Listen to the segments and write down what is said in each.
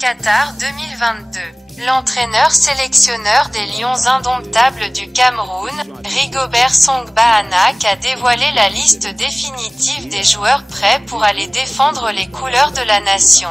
Qatar 2022. L'entraîneur sélectionneur des Lions indomptables du Cameroun, Rigobert Songba Anak a dévoilé la liste définitive des joueurs prêts pour aller défendre les couleurs de la nation.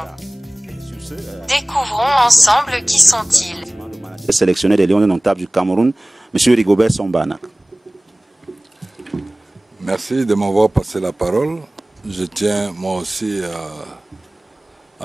Découvrons ensemble qui sont-ils. Sélectionné des Lions indomptables du Cameroun, M. Rigobert Songba Anak. Merci de m'avoir passé la parole. Je tiens moi aussi à,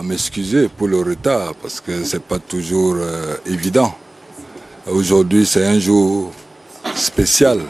m'excuser pour le retard parce que ce n'est pas toujours euh, évident. Aujourd'hui, c'est un jour spécial.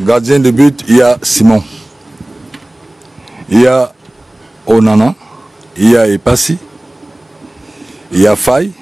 Gardien de but, il y a Simon. Il y a Onana. Il y a Epassi. Il y a Faye.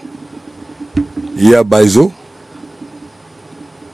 Il y a Baizo.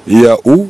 Il y a Ou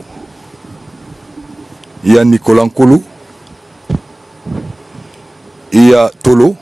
il y a Nicolas Nkoulou, il y a Tolo,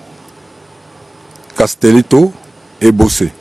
Castellito et Bossé.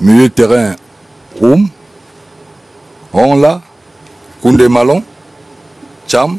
Milieu terrain, Oum, Onla, Koundé Malon, Cham,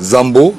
Zambo,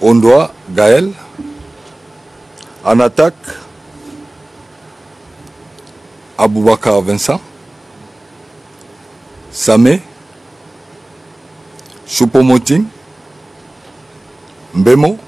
Ondoa, Gaël. En attaque, Aboubakar Vincent, Samé, Choupo-Moting, Mbemo,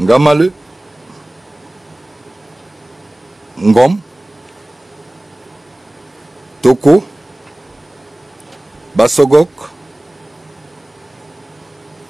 Ngamale, Ngom, Toko, Basogok,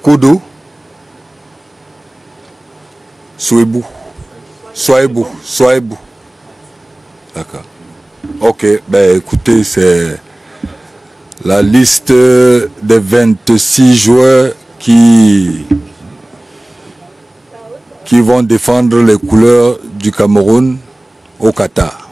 Koudou, Souebou, Soaibou, Soaibou. D'accord. Ok, ben écoutez, c'est la liste des 26 joueurs qui, qui vont défendre les couleurs du Cameroun au Qatar.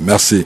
Merci.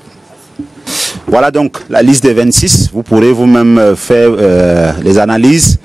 Voilà donc la liste des 26. Vous pourrez vous-même faire euh, les analyses.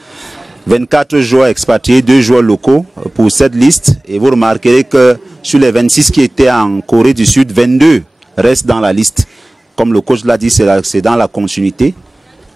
24 joueurs expatriés, 2 joueurs locaux pour cette liste. Et vous remarquerez que sur les 26 qui étaient en Corée du Sud, 22 restent dans la liste. Comme le coach l'a dit, c'est dans la continuité.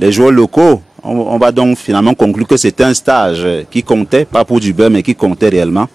Les joueurs locaux, on, va donc finalement conclure que c'est un stage qui comptait, pas pour du beurre, mais qui comptait réellement.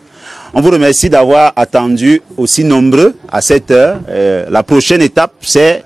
On vous remercie d'avoir attendu aussi nombreux à cette heure. Euh, la prochaine étape, c'est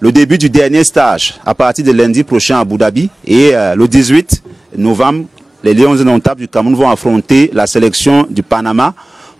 le début du dernier stage à partir de lundi prochain à Abu Dhabi. Et euh, le 18 novembre, les Lions indomptables du Cameroun vont affronter la sélection du Panama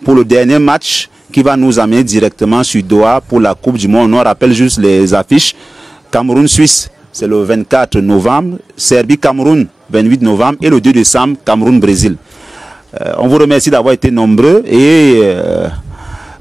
pour le dernier match qui va nous amener directement sur Doha pour la Coupe du Monde. On rappelle juste les affiches. Cameroun-Suisse, c'est le 24 novembre. Serbie-Cameroun, 28 novembre. Et le 2 décembre, Cameroun-Brésil. Euh, on vous remercie d'avoir été nombreux et euh,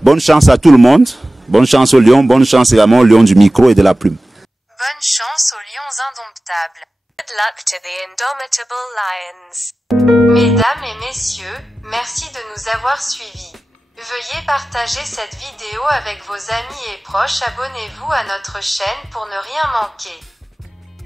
bonne chance à tout le monde. Bonne chance aux Lions, bonne chance également aux Lions du micro et de la plume. Bonne chance aux Lions indomptables. Good luck to the indomitable Lions. Mesdames et messieurs, merci de nous avoir suivis. Veuillez partager cette vidéo avec vos amis et proches. Abonnez-vous à notre chaîne pour ne rien manquer.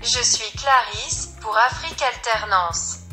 Je suis Clarisse, pour Afrique Alternance.